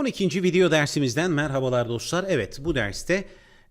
12. video dersimizden merhabalar dostlar. Evet bu derste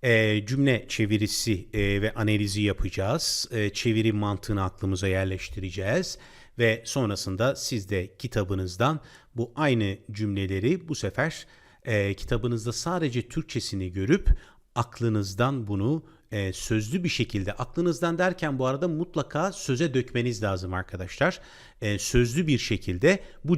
e, cümle çevirisi e, ve analizi yapacağız. E, çeviri mantığını aklımıza yerleştireceğiz. Ve sonrasında siz de kitabınızdan bu aynı cümleleri bu sefer e, kitabınızda sadece Türkçesini görüp aklınızdan bunu e, sözlü bir şekilde aklınızdan derken bu arada mutlaka söze dökmeniz lazım arkadaşlar. E, sözlü bir şekilde bu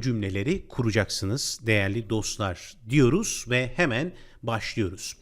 cümleleri kuracaksınız değerli dostlar diyoruz ve hemen başlıyoruz.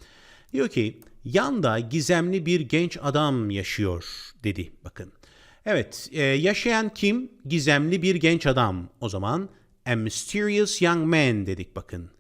Diyor ki yanda gizemli bir genç adam yaşıyor dedi bakın. Evet e, yaşayan kim? Gizemli bir genç adam. O zaman a mysterious young man dedik bakın.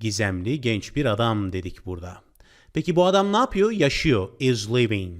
Gizemli genç bir adam dedik burada. Peki bu adam ne yapıyor? Yaşıyor. Is living.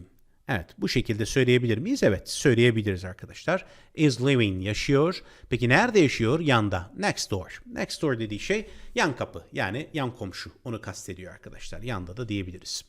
Evet bu şekilde söyleyebilir miyiz? Evet söyleyebiliriz arkadaşlar. Is living yaşıyor. Peki nerede yaşıyor? Yanda. Next door. Next door dediği şey yan kapı yani yan komşu. Onu kastediyor arkadaşlar. Yanda da diyebiliriz.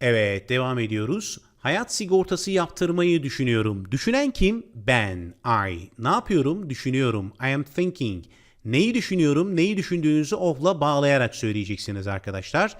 Evet devam ediyoruz. Hayat sigortası yaptırmayı düşünüyorum. Düşünen kim? Ben, I. Ne yapıyorum? Düşünüyorum. I am thinking. Neyi düşünüyorum? Neyi düşündüğünüzü of'la bağlayarak söyleyeceksiniz arkadaşlar.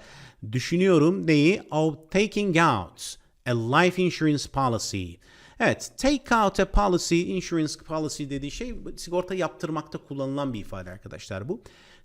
Düşünüyorum neyi? Of taking out a life insurance policy. Evet, take out a policy, insurance policy dediği şey sigorta yaptırmakta kullanılan bir ifade arkadaşlar bu.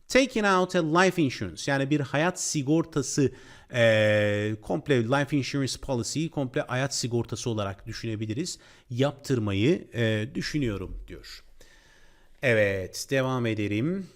Taking out a life insurance yani bir hayat sigortası e, komple life insurance policy komple hayat sigortası olarak düşünebiliriz. Yaptırmayı e, düşünüyorum diyor. Evet devam edelim.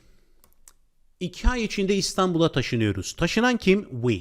İki ay içinde İstanbul'a taşınıyoruz. Taşınan kim? We.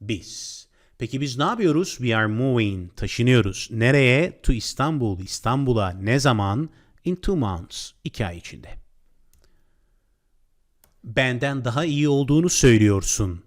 Biz. Peki biz ne yapıyoruz? We are moving. Taşınıyoruz. Nereye? To İstanbul. İstanbul'a. Ne zaman? In two months. İki ay içinde. Benden daha iyi olduğunu söylüyorsun.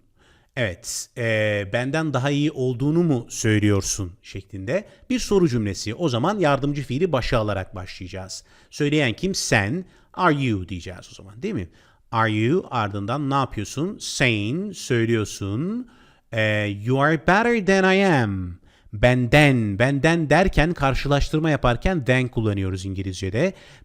Evet, e, benden daha iyi olduğunu mu söylüyorsun şeklinde bir soru cümlesi. O zaman yardımcı fiili başa alarak başlayacağız. Söyleyen kim? Sen. Are you diyeceğiz o zaman değil mi? Are you ardından ne yapıyorsun? Saying, söylüyorsun. E, you are better than I am. Benden, benden derken karşılaştırma yaparken than kullanıyoruz İngilizce'de.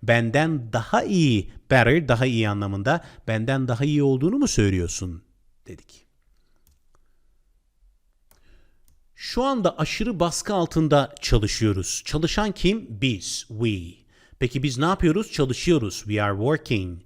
Benden daha iyi, better daha iyi anlamında. Benden daha iyi olduğunu mu söylüyorsun dedik. Şu anda aşırı baskı altında çalışıyoruz. Çalışan kim? Biz, we. Peki biz ne yapıyoruz? Çalışıyoruz. We are working.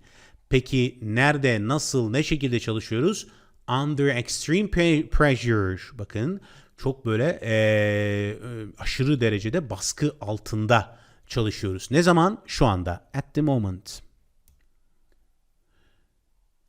Peki nerede, nasıl, ne şekilde çalışıyoruz? Under extreme pressure. Bakın çok böyle eee, aşırı derecede baskı altında çalışıyoruz. Ne zaman? Şu anda. At the moment.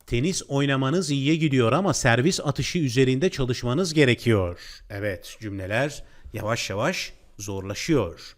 Tenis oynamanız iyiye gidiyor ama servis atışı üzerinde çalışmanız gerekiyor. Evet cümleler yavaş yavaş zorlaşıyor.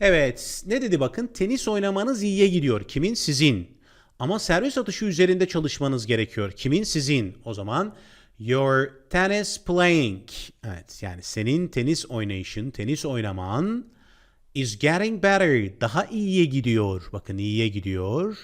Evet ne dedi bakın tenis oynamanız iyiye gidiyor. Kimin? Sizin. Ama servis atışı üzerinde çalışmanız gerekiyor. Kimin? Sizin. O zaman your tennis playing. Evet yani senin tenis oynayışın, tenis oynaman is getting better. Daha iyiye gidiyor. Bakın iyiye gidiyor.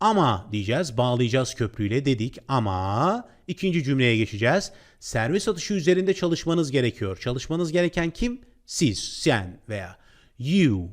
Ama diyeceğiz, bağlayacağız köprüyle dedik ama ikinci cümleye geçeceğiz. Servis atışı üzerinde çalışmanız gerekiyor. Çalışmanız gereken kim? Siz, sen veya you.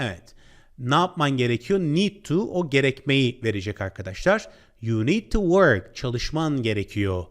Evet. Ne yapman gerekiyor? Need to o gerekmeyi verecek arkadaşlar. You need to work. Çalışman gerekiyor.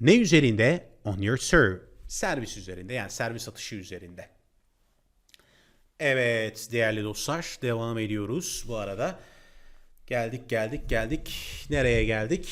Ne üzerinde? On your serve. Servis üzerinde yani servis atışı üzerinde. Evet değerli dostlar devam ediyoruz bu arada. Geldik geldik geldik. Nereye geldik?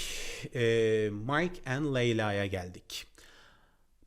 Ee, Mike and Leyla'ya geldik.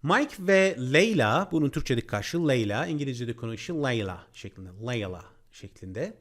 Mike ve Leyla, bunun Türkçedeki karşılığı Leyla, İngilizce'de konuşuyor Leyla şeklinde. Leyla şeklinde.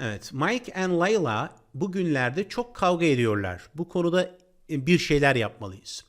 Evet, Mike and Leyla bugünlerde çok kavga ediyorlar. Bu konuda bir şeyler yapmalıyız.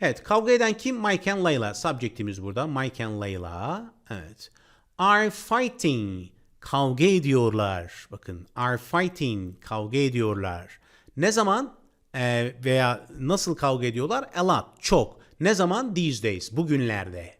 Evet, kavga eden kim? Mike and Leyla. Subjectimiz burada. Mike and Leyla. Evet. Are fighting. Kavga ediyorlar. Bakın, are fighting. Kavga ediyorlar. Ne zaman Ee, veya nasıl kavga ediyorlar? A lot. Çok. Ne zaman? These days. Bugünlerde.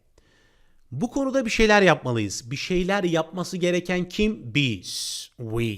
Bu konuda bir şeyler yapmalıyız. Bir şeyler yapması gereken kim? Biz. We.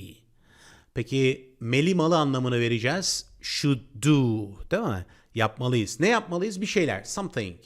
Peki melimalı anlamını vereceğiz. Should do. Değil mi? Yapmalıyız. Ne yapmalıyız? Bir şeyler. Something.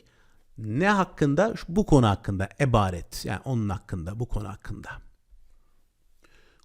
Ne hakkında? Bu konu hakkında. Ebaret. Yani onun hakkında. Bu konu hakkında.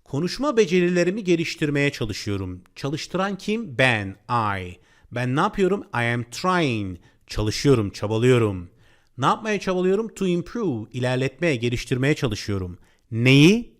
Konuşma becerilerimi geliştirmeye çalışıyorum. Çalıştıran kim? Ben, I. Ben ne yapıyorum? I am trying. Çalışıyorum, çabalıyorum. Ne yapmaya çabalıyorum? To improve. ilerletmeye, geliştirmeye çalışıyorum. Neyi?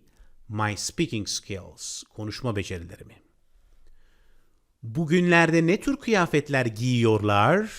My speaking skills. Konuşma becerilerimi. Bugünlerde ne tür kıyafetler giyiyorlar?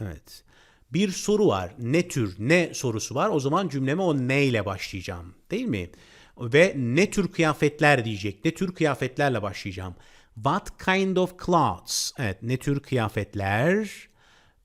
Evet. Bir soru var. Ne tür, ne sorusu var. O zaman cümleme o ne ile başlayacağım. Değil mi? Ve ne tür kıyafetler diyecek. Ne tür kıyafetlerle başlayacağım. What kind of clothes? Evet, ne tür kıyafetler?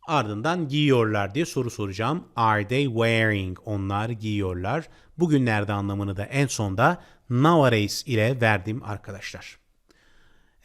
Ardından giyiyorlar diye soru soracağım. Are they wearing? Onlar giyiyorlar. Bugünlerde anlamını da en sonda nowadays ile verdim arkadaşlar.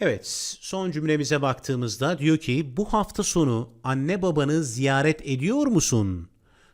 Evet, son cümlemize baktığımızda diyor ki bu hafta sonu anne babanı ziyaret ediyor musun?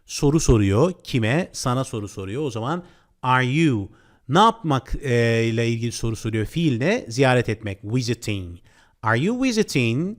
Soru soruyor. Kime? Sana soru soruyor. O zaman are you? Ne yapmak e, ile ilgili soru soruyor. Fiil ne? Ziyaret etmek. Visiting. Are you visiting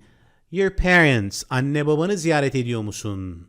your parents? Anne babanı ziyaret ediyor musun?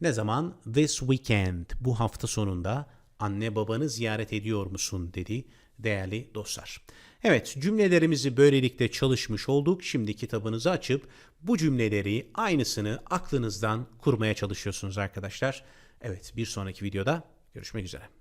Ne zaman? This weekend. Bu hafta sonunda anne babanı ziyaret ediyor musun dedi değerli dostlar. Evet cümlelerimizi böylelikle çalışmış olduk. Şimdi kitabınızı açıp bu cümleleri aynısını aklınızdan kurmaya çalışıyorsunuz arkadaşlar. Evet bir sonraki videoda görüşmek üzere.